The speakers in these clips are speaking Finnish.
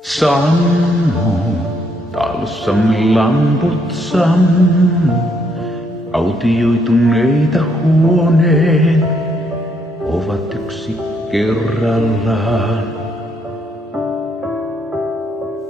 Sammu, talossamme lamput sammu. Autioituneita huoneet ovat yksi kerrallaan.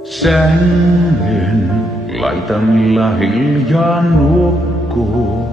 Sängyn laitamilla hiljaa nukkuu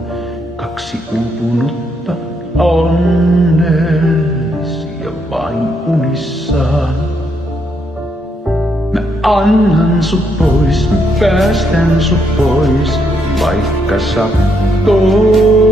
kaksi uupunutta onnellisia vain unissaan. Annan sut pois, päästän sut pois, vaikka sattuu.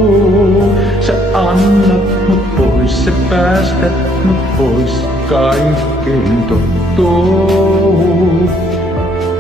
Sä annat mut pois, sä päästät mut pois, kaikkein tottuu.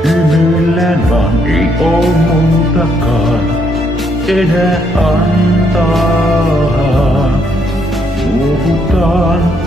Hymyillään vaan ei oo muutakaan enää antaa. Luovutaan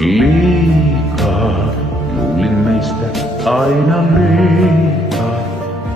Liikaa luulin meistä aina liikaa.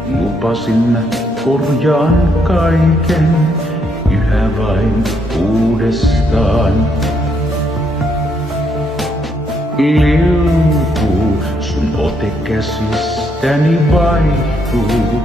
Lupasin mä korjaan kaiken yhä vain uudestaan. Liukuu, sun ote käsistäni vaihtuu.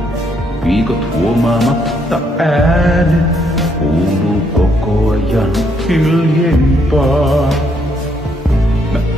Viikot huomaamatta äänet kuuluu koko ajan hiljempaa.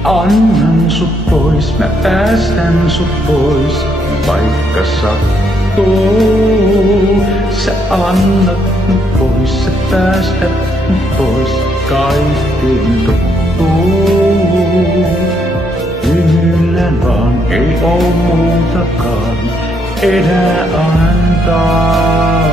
Annan sut pois, mä päästän sut pois, vaikka sattuu. Sä annat mut pois, sä päästät mut pois, kaikkein tottuu. Hymyillään vaan ei oo muutakaan enää antaa.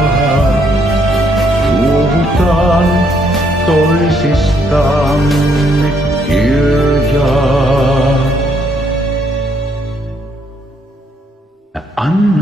Luovutaan toisistamme hiljaa.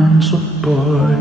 Annan sut pois,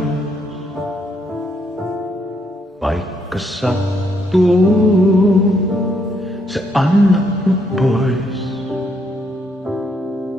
vaikka sattuu. Sä annat mut pois,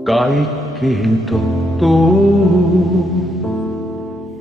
kaikkiin tottuu.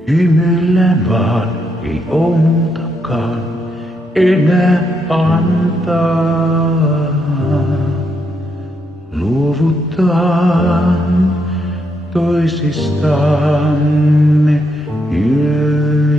Hymyillään vaan ei oo muutakaan enää antaa. Luovutaan toisistamme yljää.